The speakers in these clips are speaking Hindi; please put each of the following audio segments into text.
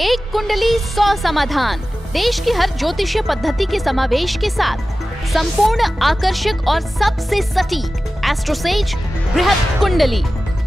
एक कुंडली सौ समाधान। देश की हर ज्योतिषीय पद्धति के समावेश के साथ संपूर्ण आकर्षक और सबसे सटीक एस्ट्रोसेज बृहद कुंडली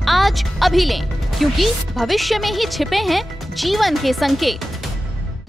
आज अभी लें, क्योंकि भविष्य में ही छिपे हैं जीवन के संकेत।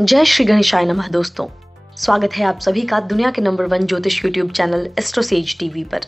जय श्री गणेशाय नमः दोस्तों। स्वागत है आप सभी का दुनिया के नंबर वन ज्योतिष यूट्यूब चैनल एस्ट्रोसेज टीवी पर।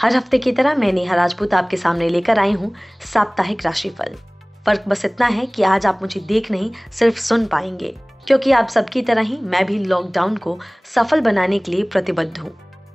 हर हफ़्ते की तरह मैं नेहा राजपूत आपके सामने लेकर आई हूँ साप्ताहिक राशिफल। फ़र्क बस इतना है कि आज आप मुझे देख नहीं, सिर्फ़ सुन पाएँगे। क्योंकि आप सबकी तरह ही मैं भी लॉकडाउन को सफल बनाने के लिए प्रतिबद्ध हूँ।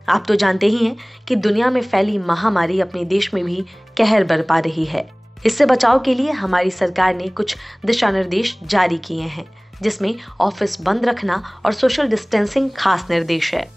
आप तो जानते ही हैं कि दुनिया में फैली महामारी अपने देश में भी कहर बरपा रही है। इससे बचाव के लिए हमारी सरकार ने कुछ दिशा निर्देश जारी किए हैं, जिसमें ऑफ़िस बंद रखना और सोशल डिस्टेंसिंग खास निर्देश है।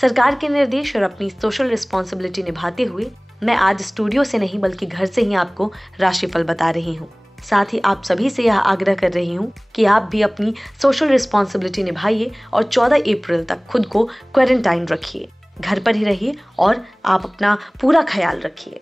सरकार के निर्देश और अपनी सोशल रिस्पॉन्सिबिलिटी निभाते हुए मैं आज स्टूडियो से नहीं, बल्कि घर से ही आपको राशिफल बता रही हूँ। साथ ही आप सभी से यह आग्रह कर रही हूँ कि आप भी अपनी सोशल रिस्पॉन्सिबिलिटी निभाइए और 14 अप्रैल तक खुद को क्वारंटाइन रखिए। घर पर ही रहिए और आप अपना पूरा ख्याल रखिए।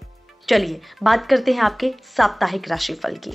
चलिए, बात करते हैं आपके साप्ताहिक राशिफल की।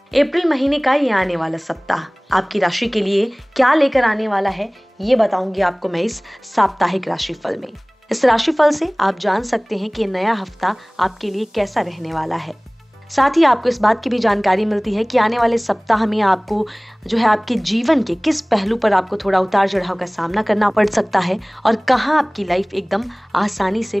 अप्रैल महीने का ये आने वाला सप्ताह आपकी राशि के लिए क्या लेकर आने वाला है, ये बताऊँगी आपको मैं इस साप्ताहिक राशिफल में। इस राशिफल से आप जान सकते हैं कि नया हफ़्ता आपके लिए कैसा रहने वाला है। साथ ही आपको इस बात की भी जानकारी मिलती है कि आने वाले सप्ताह में आपको जो है आपके जीवन के किस पहलू पर आपको थोड़ा उतार चढ़ाव का सामना करना पड़ सकता है और कहाँ आपकी लाइफ एकदम आसानी से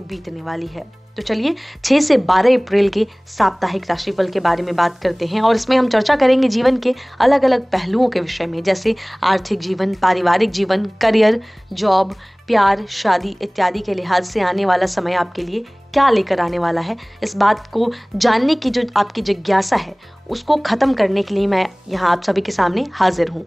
बीतने वाली है। तो चलिए 6 से 12 अप्रैल के साप्ताहिक राशिफल के बारे में बात करते हैं और इसमें हम चर्चा करेंगे जीवन के अलग अलग पहलुओं के विषय में, जैसे आर्थिक जीवन, पारिवारिक जीवन, करियर, जॉब, प्यार, शादी इत्यादि के लिहाज से आने वाला समय आपके लिए क्या लेकर आने वाला है। इस बात को जानने की जो आपकी जिज्ञासा है, उसको खत्म करने के लिए मैं यहाँ आप सभी के सामने हाजिर हूँ।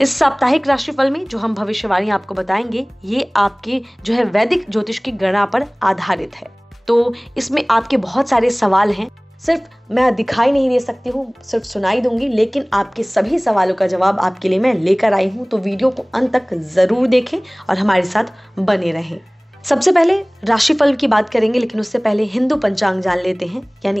इस साप्ताहिक राशिफल में जो हम भविष्यवाणी आपको बताएँगे, ये आपके जो है वैदिक ज्योतिष की गणना पर आधारित है। तो इसमें आपके बहुत सारे सवाल हैं। सिर्फ़ मैं दिखाई नहीं दे सकती हूँ, सिर्फ़ सुनाई दूँगी, लेकिन आपके सभी सवालों का जवाब आपके लिए मैं लेकर आई हूँ। तो वीडियो को अंत तक ज़रूर देखें और हमारे साथ बने रहें। सबसे पहले राशिफल की बात करेंगे, लेकिन उससे पहले हिंदू पंचांग जान लेते हैं। यानी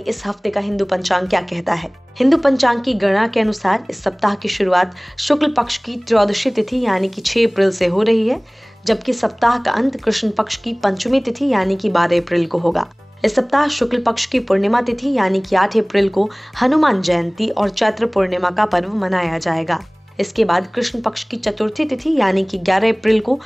इस हफ़्ते का हिंदू पंचांग क्या कहता है? हिंदू पंचांग की गणना के अनुसार इस सप्ताह की शुरुआत शुक्ल पक्ष की त्रयोदशी तिथि, यानी कि 6 अप्रैल से हो रही है। जबकि सप्ताह का अंत कृष्ण पक्ष की पंचमी तिथि यानी कि 12 अप्रैल को होगा। इस सप्ताह शुक्ल पक्ष की पूर्णिमा तिथि यानी कि 8 अप्रैल को हनुमान जयंती और चैत्र पूर्णिमा का पर्व मनाया जाएगा। इसके बाद कृष्ण पक्ष की चतुर्थी तिथि यानी कि 11 अप्रैल को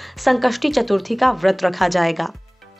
संकष्टी चतुर्थी का व्रत रखा जाएगा।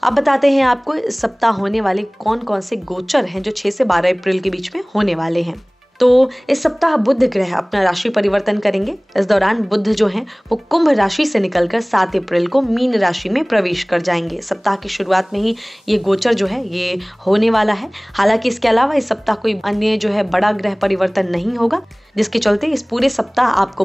अब बताते हैं आपको इस सप्ताह होने वाले कौन कौन से गोचर हैं जो 6 से 12 अप्रैल के बीच में होने वाले हैं। तो इस सप्ताह बुद्ध ग्रह अपना राशि परिवर्तन करेंगे। इस दौरान बुद्ध जो हैं, वो कुंभ राशि से निकलकर सात अप्रैल को मीन राशि में प्रवेश कर जाएँगे। सप्ताह की शुरुआत में ही ये गोचर जो है, ये होने वाला है। हालाँकि इसके अलावा इस सप्ताह कोई अन्य जो है, बड़ा ग्रह परिवर्तन नहीं होगा, जिसके चलते इस पूरे सप्ताह आपको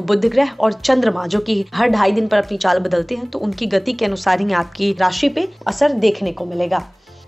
बुद्ध ग्रह और चंद्रमा, जो कि हर ढाई दिन पर अपनी चाल बदलते हैं तो उनकी गति के अनुसार ही आपकी राशि पे असर देखने को मिलेगा।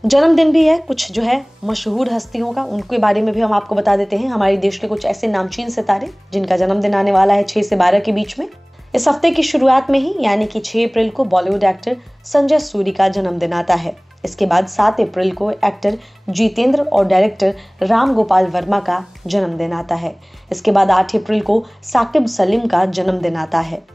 जन्मदिन भी है, कुछ जो है मशहूर हस्तियों का, उनके बारे में भी हम आपको बता देते हैं। हमारे देश के कुछ ऐसे नामचीन सितारे, जिनका जन्मदिन आने वाला है छह से बारह के बीच में। इस हफ़्ते की शुरुआत में ही, यानी कि 6 अप्रैल को बॉलीवुड एक्टर संजय सूरी का जन्मदिन आता है। इसके बाद 7 अप्रैल को एक्टर जितेंद्र और डायरेक्टर राम गोपाल वर्मा का जन्मदिन आता है। इसके बाद 8 अप्रैल को साकिब सलीम का जन्मदिन आता है।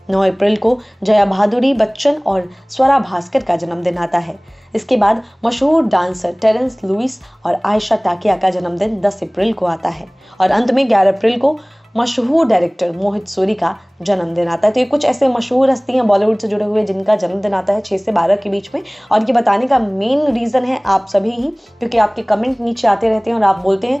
9 अप्रैल को जया बहादुरी, बच्चन और स्वरा भास्कर का जन्मदिन आता है। इसके बाद मशहूर डांसर टेरेंस लुइस और आयशा टाकिया का जन्मदिन 10 अप्रैल को आता है। और अंत में 11 अप्रैल को मशहूर डायरेक्टर मोहित सूरी का जन्मदिन आता है। तो ये कुछ ऐसे मशहूर हस्ती हैं बॉलीवुड से जुड़े हुए जिनका जन्मदिन आता है छः से बारह के बीच में। और ये बताने का मेन रीज़न है आप सभी ही, क्योंकि आपके कमेंट नीचे आते रहते हैं और आप बोलते हैं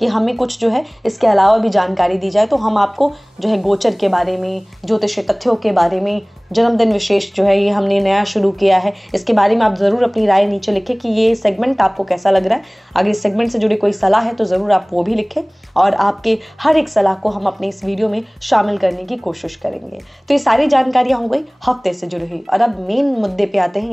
कि हमें कुछ जो है इसके अलावा भी जानकारी दी जाए। तो हम आपको जो है गोचर के बारे में ज्योतिष तथ्यों के बारे में जन्मदिन विशेष जो है, ये हमने नया शुरू किया है। इसके बारे में आप ज़रूर अपनी राय नीचे लिखें कि ये सेगमेंट आपको कैसा लग रहा है। अगर इस सेगमेंट से जुड़ी कोई सलाह है तो ज़रूर आप वो भी लिखें और आपके हर एक सलाह को हम अपने इस वीडियो में शामिल करने की कोशिश करेंगे। तो ये सारी जानकारियाँ हो गई हफ़्ते से जुड़ी हुई। और अब मेन मुद्दे पे आते हैं,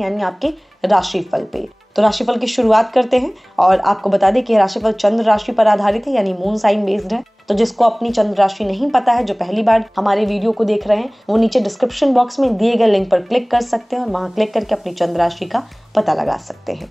यानी आपके राशिफल पे। तो राशिफल की शुरुआत करते हैं और आपको बता दें कि राशिफल चंद्र राशि पर आधारित है, यानी मून साइन बेस्ड है। तो जिसको अपनी चंद्र राशि नहीं पता है, जो पहली बार हमारे वीडियो को देख रहे हैं, वो नीचे डिस्क्रिप्शन बॉक्स में दिए गए लिंक पर क्लिक कर सकते हैं और वहाँ क्लिक करके अपनी चंद्र राशि का पता लगा सकते हैं।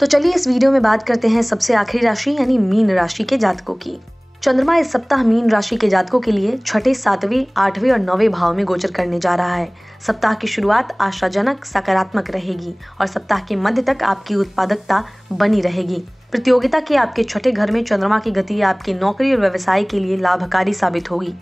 तो चलिए इस वीडियो में बात करते हैं सबसे आखिरी राशि, यानी मीन राशि के जातकों की। चंद्रमा इस सप्ताह मीन राशि के जातकों के लिए छठे, सातवें, आठवें और नौवें भाव में गोचर करने जा रहा है। सप्ताह की शुरुआत आशाजनक, सकारात्मक रहेगी और सप्ताह के मध्य तक आपकी उत्पादकता बनी रहेगी। प्रतियोगिता के आपके छठे घर में चंद्रमा की गति, आपकी नौकरी और व्यवसाय के लिए लाभकारी साबित होगी।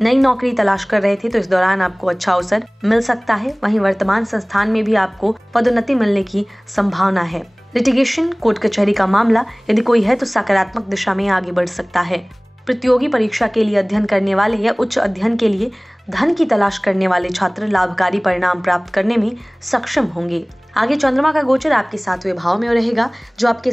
नई नौकरी तलाश कर रहे थे तो इस दौरान आपको अच्छा अवसर मिल सकता है। वहीं वर्तमान संस्थान में भी आपको पदोन्नति मिलने की संभावना है। लिटिगेशन कोर्ट कचहरी का मामला, यदि कोई है तो सकारात्मक दिशा में आगे बढ़ सकता है। प्रतियोगी परीक्षा के लिए अध्ययन करने वाले या उच्च अध्ययन के लिए धन की तलाश करने वाले छात्र लाभकारी परिणाम प्राप्त करने में सक्षम होंगे। आगे चंद्रमा का गोचर आपके सातवें भाव में रहेगा, जो आपके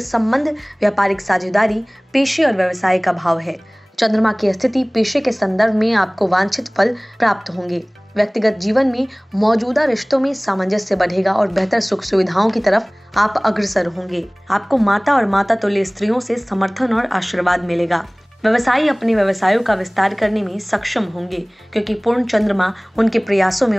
संबंध, व्यापारिक साझेदारी, पेशे और व्यवसाय का भाव है। चंद्रमा की स्थिति पेशे के संदर्भ में आपको वांछित फल प्राप्त होंगे। व्यक्तिगत जीवन में मौजूदा रिश्तों में सामंजस्य बढ़ेगा और बेहतर सुख सुविधाओं की तरफ़ आप अग्रसर होंगे। आपको माता और माता तुल्य स्त्रियों से समर्थन और आशीर्वाद मिलेगा। व्यवसायी अपने व्यवसायों का विस्तार करने में सक्षम होंगे, क्योंकि पूर्ण चंद्रमा उनके प्रयासों में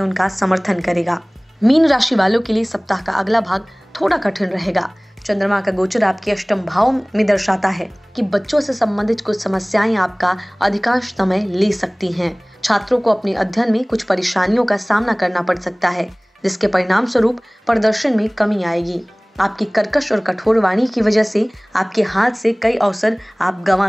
उनका समर्थन करेगा। मीन राशि वालों के लिए सप्ताह का अगला भाग थोड़ा कठिन रहेगा। चंद्रमा का गोचर आपके अष्टम भाव में दर्शाता है कि बच्चों से संबंधित कुछ समस्याएँ आपका अधिकांश समय ले सकती हैं। छात्रों को अपने अध्ययन में कुछ परेशानियों का सामना करना पड़ सकता है, जिसके परिणाम स्वरूप प्रदर्शन में कमी आएगी। आपकी कर्कश और कठोर वाणी की वजह से आपके हाथ से कई अवसर आप गंवा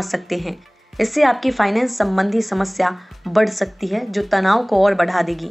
सकते हैं। इससे आपकी फाइनेंस संबंधी समस्या बढ़ सकती है, जो तनाव को और बढ़ा देगी।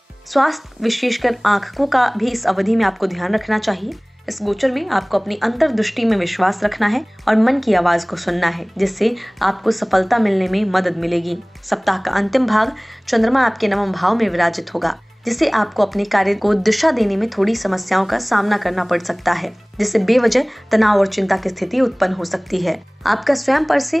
स्वास्थ्य विशेषकर आँखों का भी इस अवधि में आपको ध्यान रखना चाहिए। इस गोचर में आपको अपनी अंतर्दृष्टि में विश्वास रखना है और मन की आवाज़ को सुनना है, जिससे आपको सफलता मिलने में मदद मिलेगी। सप्ताह का अंतिम भाग चंद्रमा आपके नवम भाव में विराजित होगा, जिससे आपको अपने कार्य को दिशा देने में थोड़ी समस्याओं का सामना करना पड़ सकता है, जिससे बेवजह तनाव और चिंता की स्थिति उत्पन्न हो सकती है। आपका स्वयं पर से,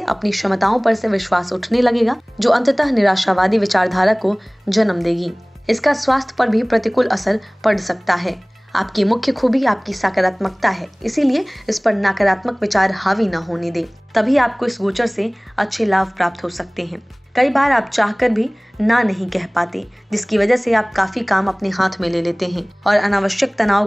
अपनी क्षमताओं पर से विश्वास उठने लगेगा, जो अंततः निराशावादी विचारधारा को जन्म देगी। इसका स्वास्थ्य पर भी प्रतिकूल असर पड़ सकता है। आपकी मुख्य खूबी आपकी सकारात्मकता है, इसीलिए इस पर नकारात्मक विचार हावी न होने दे। तभी आपको इस गोचर से अच्छे लाभ प्राप्त हो सकते हैं। कई बार आप चाहकर भी ना नहीं कह पाते, जिसकी वजह से आप काफ़ी काम अपने हाथ में ले लेते हैं और अनावश्यक तनाव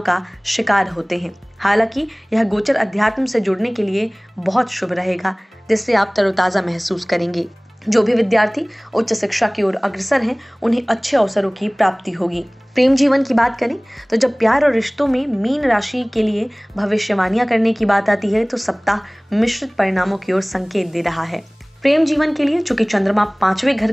का शिकार होते हैं। हालाँकि यह गोचर अध्यात्म से जुड़ने के लिए बहुत शुभ रहेगा, जिससे आप तरोताजा महसूस करेंगे। जो भी विद्यार्थी उच्च शिक्षा की ओर अग्रसर हैं, उन्हें अच्छे अवसरों की प्राप्ति होगी। प्रेम जीवन की बात करें तो जब प्यार और रिश्तों में मीन राशि के लिए भविष्यवाणियाँ करने की बात आती है तो सप्ताह मिश्रित परिणामों की ओर संकेत दे रहा है। प्रेम जीवन के लिए चूँकि चंद्रमा पाँचवें घर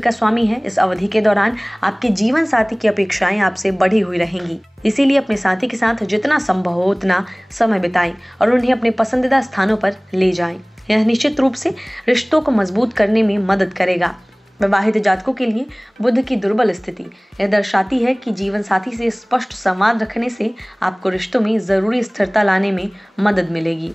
का स्वामी है, इस अवधि के दौरान आपके जीवन साथी की अपेक्षाएँ आपसे बढ़ी हुई रहेंगी। इसीलिए अपने साथी के साथ जितना संभव हो, उतना समय बिताएँ और उन्हें अपने पसंदीदा स्थानों पर ले जाएँ। यह निश्चित रूप से रिश्तों को मज़बूत करने में मदद करेगा। विवाहित जातकों के लिए बुद्ध की दुर्बल स्थिति यह दर्शाती है कि जीवन साथी से स्पष्ट संवाद रखने से आपको रिश्तों में ज़रूरी स्थिरता लाने में मदद मिलेगी।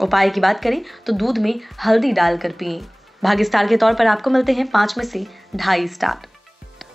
उपाय की बात करें तो दूध में हल्दी डालकर पिए। भाग्य स्टार के तौर पर आपको मिलते हैं पाँच में से ढाई स्टार।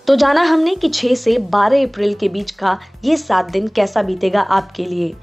तो जाना हमने कि 6 से 12 अप्रैल के बीच का ये सात दिन कैसा बीतेगा आपके लिए।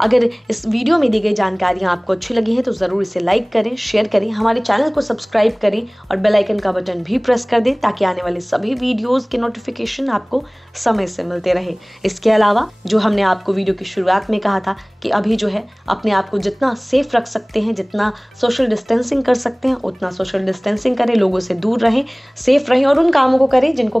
अगर इस वीडियो में दी गई जानकारियाँ आपको अच्छी लगी हैं तो ज़रूर इसे लाइक करें शेयर करें, हमारे चैनल को सब्सक्राइब करें और बेल आइकन का बटन भी प्रेस कर दें, ताकि आने वाले सभी वीडियोस के नोटिफिकेशन आपको समय से मिलते रहे। इसके अलावा, जो हमने आपको वीडियो की शुरुआत में कहा था कि अभी जो है, अपने आप को जितना सेफ़ रख सकते हैं, जितना सोशल डिस्टेंसिंग कर सकते हैं, उतना सोशल डिस्टेंसिंग करें, लोगों से दूर रहें सेफ़ रहें और उन कामों को करें जिनको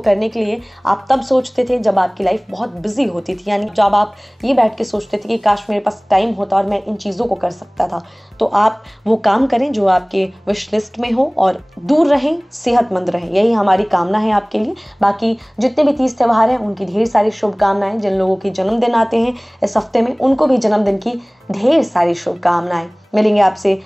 करने के लिए आप तब सोचते थे जब आपकी लाइफ बहुत बिज़ी होती थी। यानी जब आप ये बैठ के सोचते थे कि काश मेरे पास टाइम होता और मैं इन चीज़ों को कर सकता था। तो आप वो काम करें जो आपके विश लिस्ट में हो और दूर रहें, सेहतमंद रहें। यही हमारी कामना है आपके लिए। बाकी जितने भी तीज त्यौहार हैं, उनकी ढेर सारी शुभकामनाएँ, जिन लोगों की जन्मदिन आते हैं इस हफ़्ते में, उनको भी जन्मदिन की ढेर सारी शुभकामनाएँ। मिलेंगे आपसे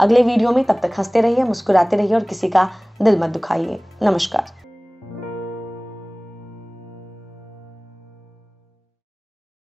अगले वीडियो में। तब तक हँसते रहिए, मुस्कुराते रहिए और किसी का दिल मत दुखाइए। नमस्कार।